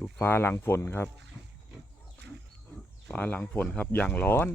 ดูฟ้าหลังฝนครับ ฟ้าหลังฝนครับอย่างร้อน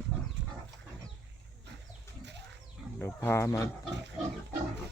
เดี๋ยวพามา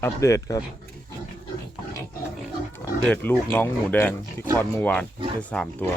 อัปเดตครับ อัปเดตลูกน้องหมูแดงที่คลอดเมื่อวานได้สามตัว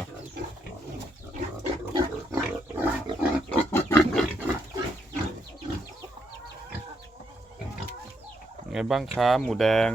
ไงบ้างครับหมูแดง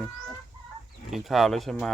กินข้าวแล้วใช่ไหม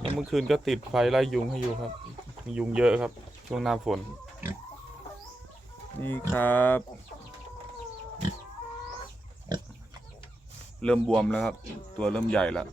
แล้วเมื่อคืนก็ติดไฟไล่ยุงให้อยู่ครับ ยุงเยอะครับ ช่วงหน้าฝน นี่ครับ เริ่มบวมแล้วครับ ตัวเริ่มใหญ่แล้ว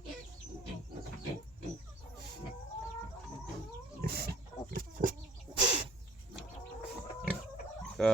ก็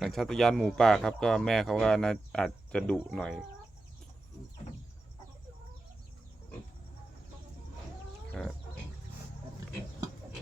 สัญชาตญาณหมูป่าครับ ก็แม่เขาก็น่าอาจจะดุหน่อย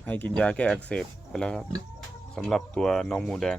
ให้กินยาแก้อักเสบไปแล้วครับสำหรับตัวน้องหมูแดง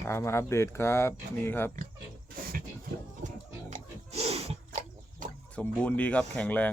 พามาอัปเดตครับ นี่ครับ สมบูรณ์ดีครับแข็งแรง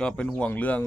ก็เป็นห่วงเรื่อง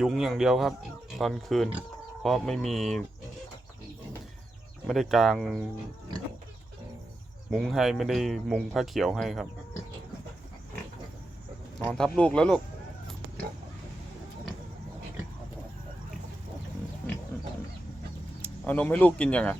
ยุงอย่างเดียวครับ ตอนคืน เพราะไม่มี ไม่ได้กาง มุ้งให้ไม่ได้มุ้งผ้าเขียวให้ครับ นอนทับลูกแล้วลูกเอานมให้ลูกกินยังไง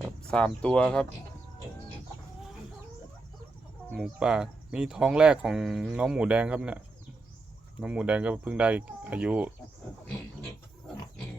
ครับสามตัวครับ หมูป่านี่ท้องแรกของน้องหมูแดงครับเนี่ยน้องหมูแดงก็เพิ่งได้อายุ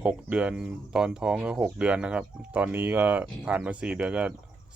หกเดือนตอนท้องก็หกเดือนนะครับ ตอนนี้ก็ผ่านมาสี่เดือนก็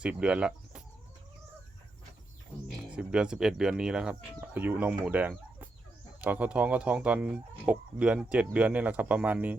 สิบเดือนละสิบเดือนสิบเอ็ดเดือนนี้แล้วครับ อายุน้องหมูแดง ตอนเขาท้องก็ท้องตอนหกเดือนเจ็ดเดือนนี่แหละครับ ประมาณนี้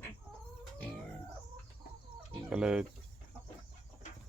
ก็เลย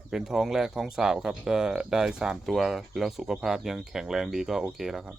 เป็นท้องแรกท้องสาวครับ ก็ได้สามตัวแล้วสุขภาพยังแข็งแรงดีก็โอเคแล้วครับ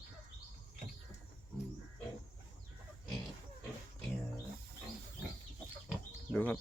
ดูครับ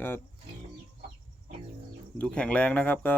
ก็ดูแข็งแรงนะครับก็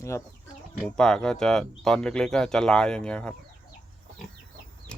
นี่ครับ หมูป่าก็จะตอนเล็กๆก็จะลายอย่างเงี้ยครับ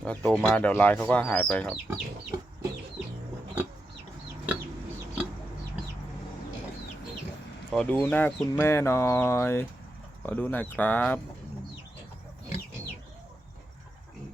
ก็โตมาเดี๋ยวลายเขาก็หายไปครับ ขอดูหน้าคุณแม่หน่อย ขอดูหน่อยครับ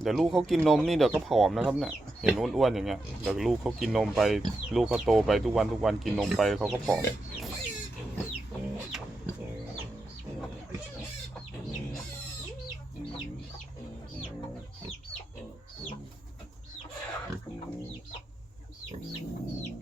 เดี๋ยวลูกเขากินนมนี่เดี๋ยวก็ผอมนะครับเนี่ย เห็นอ้วนๆอย่างเงี้ย เดี๋ยวลูกเขากินนมไป ลูกเขาโตไปทุกวันทุกวันกินนมไปเขาก็ผอม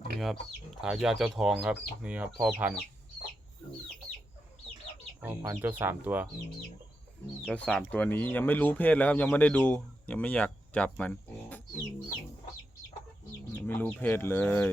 นี่ครับทายาเจ้าทองครับ นี่ครับพ่อพันธุ์ พ่อพันธุ์เจ้าสามตัว เจ้าสามตัวนี้ยังไม่รู้เพศแล้วครับยังไม่ได้ดู ยังไม่อยากจับมัน ยังไม่รู้เพศเลย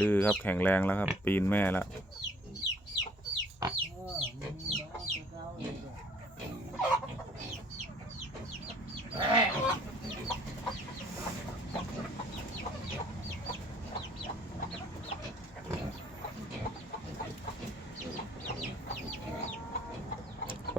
ดื้อครับแข็งแรงแล้วครับ ปีนแม่แล้ว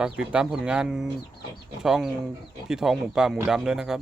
ฝากติดตามผลงานช่องพี่ทองหมูป่าหมูดำด้วยนะครับ